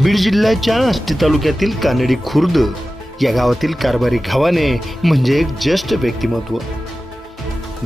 बीड जिल्ह्याच्या आष्टी तालुक्यातील कानडी खुर्द या गावातील कारभारी घावाने म्हणजे एक ज्येष्ठ व्यक्तिमत्व.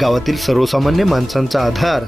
गावातील सर्वसामान्य माणसांचा आधार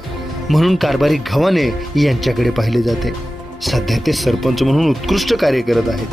म्हणून कारभारी घवाने यांच्याकडे पाहिले जाते. सध्या ते सरपंच म्हणून उत्कृष्ट कार्य करत आहेत.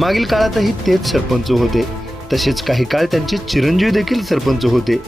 मागील काळातही तेच सरपंच होते. तसेच काही काळ त्यांचे चिरंजीव देखील सरपंच होते.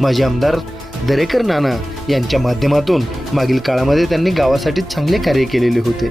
माजी आमदार दरेकर नाना यांच्या माध्यमातून मागील काळामध्ये त्यांनी गावासाठी चांगले कार्य केलेले होते.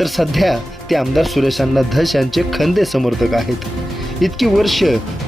तर सध्या ते आमदार सुरेशांना धस यांचे खंदे समर्थक आहेत. इतकी वर्ष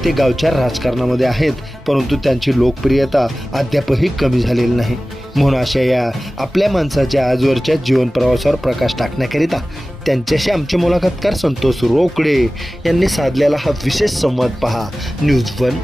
ते गावच्या राजकारणामध्ये आहेत परंतु त्यांची लोकप्रियता अद्यापही कमी झालेली नाही. म्हणून अशा या आपल्या माणसाच्या आजवरच्या जीवन प्रवासावर प्रकाश टाकण्याकरिता त्यांच्याशी आमचे मुलाखतकार संतोष रोकडे यांनी साधलेला हा विशेष संवाद पहा. न्यूज वन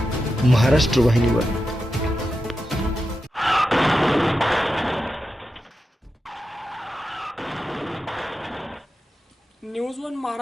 महाराष्ट्र वाहिनीवर.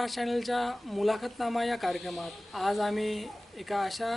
महाराष्ट्र चॅनलच्या मुलाखतनामा या कार्यक्रमात आज आम्ही एका अशा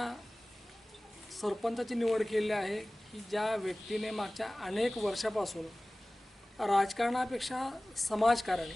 सरपंचाची निवड केलेली आहे की ज्या व्यक्तीने मागच्या अनेक वर्षापासून राजकारणापेक्षा समाजकारण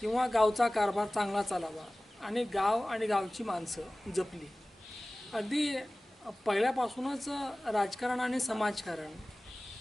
किंवा गावचा कारभार चांगला चालावा आणि गाव आणि गावची माणसं जपली. अगदी पहिल्यापासूनच राजकारण आणि समाजकारण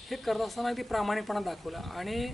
हे करत असताना अगदी प्रामाणिकपणा दाखवला आणि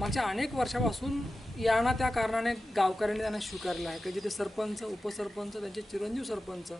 मागच्या अनेक वर्षापासून यांना त्या कारणाने गावकऱ्यांनी त्यांना स्वीकारलं आहे. की जिथे सरपंच उपसरपंच त्यांचे चिरंजीव सरपंच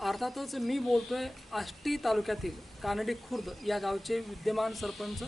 अर्थातच मी बोलतोय आष्टी तालुक्यातील कानडी खुर्द या गावचे विद्यमान सरपंच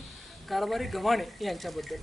कारभारी गव्हाणे यांच्याबद्दल.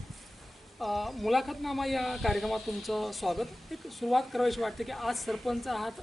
मुलाखतनामा या कार्यक्रमात तुमचं स्वागत. एक सुरुवात करावीशी वाटते की आज सरपंच आहात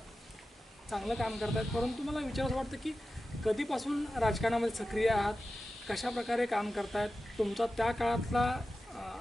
चांगलं काम करतायत परंतु मला विचारायचं वाटतं की कधीपासून राजकारणामध्ये सक्रिय आहात कशा प्रकारे काम करतायत तुमचा त्या काळातला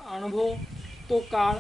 अनुभव तो काळ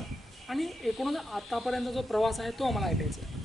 आणि एकूणच आतापर्यंत जो प्रवास आहे तो आम्हाला ऐकायचा आहे.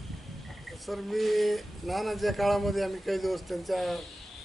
सर मी नानाच्या काळामध्ये आम्ही काही दिवस त्यांच्या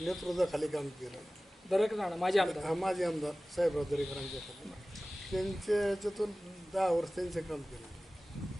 नेतृत्वाखाली काम केलं. दरेक राणा माझे आमदार. माझे आमदार साहेबराव दरेकरांच्या खाली. त्यांच्या याच्यातून दहा वर्ष त्यांचं काम केलं.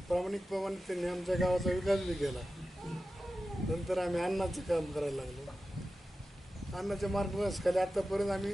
प्रामाणिकपणे त्यांनी आमच्या गावाचा विकास बी केला. नंतर आम्ही अन्नाचं काम करायला लागलो. अन्नाच्या मार्गदर्शनाखाली आतापर्यंत आम्ही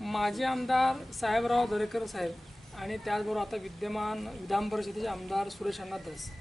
माजी आमदार साहेबराव दरेकर साहेब आणि त्याचबरोबर आता विद्यमान विधान परिषदेचे आमदार सुरेश अण्णा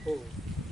हो.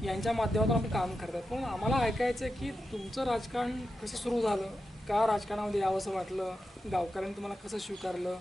यांच्या माध्यमातून आपण काम करतात. पण आम्हाला ऐकायचं आहे की तुमचं राजकारण कसं सुरू झालं? का राजकारणामध्ये यावंसं वाटलं? गावकऱ्यांनी तुम्हाला कसं स्वीकारलं?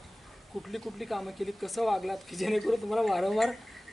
कुठली कुठली कामं केली? कसं वागलात? की जेणेकरून तुम्हाला वारंवार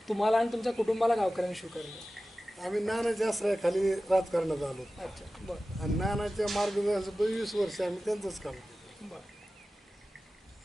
तुम्हाला आणि तुमच्या कुटुंबाला गावकऱ्यांनी स्वीकारलं? आम्ही नानाच्या आश्रयाखाली राजकारणात आलो. अच्छा बरं. आणि नानाच्या मार्गदर्शन वीस वर्ष आम्ही त्यांचंच काम केलं. बरं.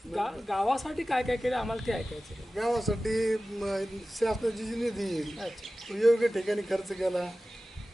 गा गावासाठी काय काय केलं? आम्हाला ते ऐकायचं आहे. गावासाठी म, शासनाची जी निधी येईल. अच्छा. तो योग्य ठिकाणी खर्च केला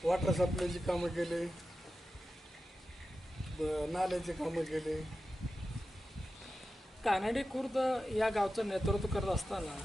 वॉटर सप्लायची कामं केले ब- नाल्याची कामं केले. कानडे खुर्द या गावचं नेतृत्व करत असताना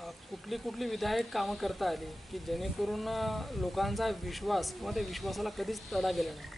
अ, कुठली कुठली विधायक कामं करता आली की जेणेकरून अ, लोकांचा विश्वास किंवा त्या विश्वासाला कधीच तडा गेला नाही?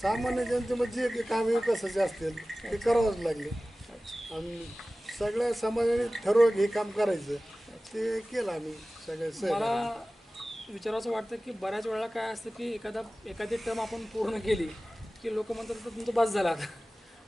सामान्य जनतेमध्ये जे काम विकासाचे असतील ते करावंच लागले. आणि सगळ्या समाजाने ठरवलं की हे काम करायचं. ते केलं आम्ही सगळे सहकार्य. मला विचारायचं वाटतं की बऱ्याच वेळा काय असतं की एखादा एखादी टर्म आपण पूर्ण केली की लोक म्हणतात "आता तुमचं बस झाला आता.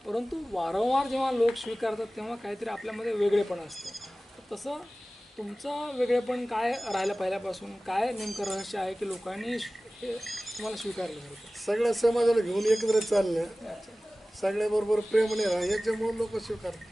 परंतु वारंवार जेव्हा लोक स्वीकारतात तेव्हा काहीतरी आपल्यामध्ये वेगळेपण असतं. तर तसं तुमचं वेगळेपण काय राहिलं पहिल्यापासून? काय नेमकं रहस्य आहे की लोकांनी हे तुम्हाला स्वीकारलं? सगळ्या समाजाला घेऊन एकत्र चालणं. सगळ्याबरोबर प्रेमाने राहा याच्यामुळे लोक स्वीकारतात.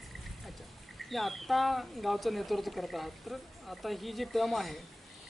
अच्छा. म्हणजे आत्ता गावचं नेतृत्व करत आहात तर आता ही जी टर्म आहे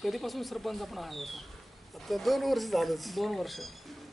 कधीपासून सरपंच आपण आहात? होता आता दोन वर्ष झालंच. दोन वर्ष.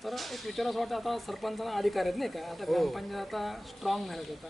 तर एक विचारायचं वाटतं आता सरपंचांना अधिकार आहेत नाही का? आता ग्रामपंचायत आता स्ट्रॉंग झाल्यात आता.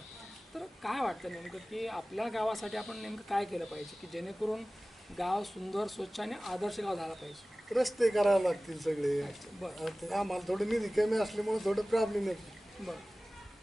तर काय वाटतं नेमकं की आपल्या गावासाठी आपण नेमकं काय केलं पाहिजे की जेणेकरून गाव सुंदर स्वच्छ आणि आदर्श गाव झाला पाहिजे? रस्ते करावे लागतील सगळे. बरं. आता आम्हाला थोडं निधी कमी असल्यामुळे थोडं प्रॉब्लेम येतो. बरं.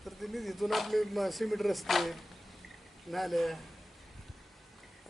तर ते निधीतून आपले सिमेंट रस्ते नाल्या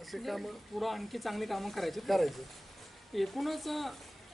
असे कामं पुढं आणखी चांगली कामं करायची करायचं. एकूणच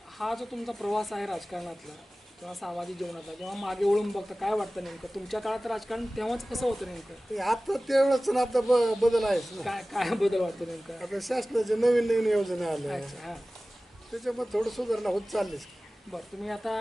हा जो तुमचा प्रवास आहे राजकारणातला किंवा सामाजिक जीवनातला जेव्हा मागे वळून बघता काय वाटतं नेमकं? तुमच्या काळात राजकारण तेव्हाच कसं होतं नेमकं? ते आता तेवढंच ना आता ब- बदल आहेच ना. काय काय बदल वाटतो नेमकं? आता शासनाच्या नवीन नवीन योजना आल्या. अच्छा हां. त्याच्यामुळे थोडं सुधारणा होत चाललीच. बरं तुम्ही आता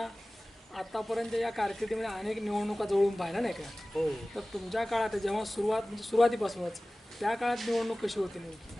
आतापर्यंत या कारकिर्दीमध्ये अनेक निवडणुका जवळून पाहिल्या नाही का? हो. तर तुमच्या काळात जेव्हा सुरुवात म्हणजे सुरुवातीपासूनच त्या काळात निवडणूक कशी होती नेमकी?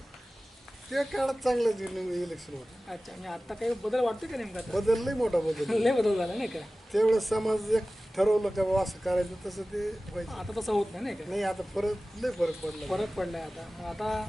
त्या काळात चांगलं इलेक्शन होतं. अच्छा म्हणजे आता काही बदल वाटतो का नेमका आता? बदल लई मोठा बदल लय बदल झाला नाही का? त्यावेळेस समाज एक ठरवलं का बाबा असं करायचं तसं ते व्हायचं. आता तसं होत नाही नाही का? नाही आता परत लय फरक पडला. फरक पडलाय आता. मग आता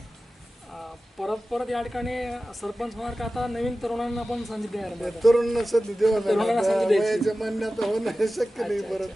परत परत या ठिकाणी सरपंच होणार का आता? नवीन तरुणांना पण संधी देणार? तरुणांना संधी देवा तरुणांना संधी द्यायची. मान्यता होणं शक्य नाही परत.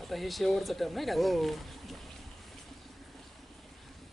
आता हे शेवटचं टर्म नाही का हो.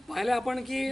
पाहिलं आपण की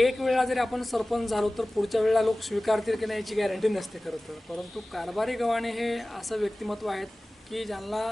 एक वेळा जरी आपण सरपंच झालो तर पुढच्या वेळेला लोक स्वीकारतील की नाही याची गॅरंटी नसते खरं तर. परंतु कारभारी गव्हाणे हे असं व्यक्तिमत्व आहेत की ज्यांना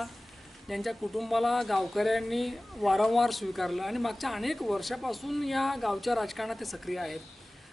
ज्यांच्या कुटुंबाला गावकऱ्यांनी वारंवार स्वीकारलं आणि मागच्या अनेक वर्षापासून या गावच्या राजकारणात ते सक्रिय आहेत.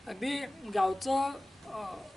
अगदी गावचं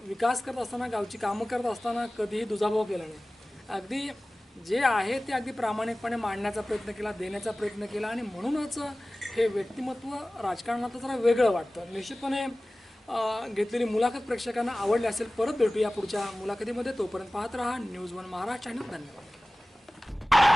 विकास करत असताना गावची कामं करत असताना कधीही दुजाभाव केला नाही. अगदी जे आहे ते अगदी प्रामाणिकपणे मांडण्याचा प्रयत्न केला देण्याचा प्रयत्न केला आणि म्हणूनच हे व्यक्तिमत्व राजकारणात जरा वेगळं वाटतं. निश्चितपणे घेतलेली मुलाखत प्रेक्षकांना आवडली असेल परत भेटूया पुढच्या मुलाखतीमध्ये. तोपर्यंत पाहत राहा न्यूज वन महाराष्ट्र चॅनल धन्यवाद.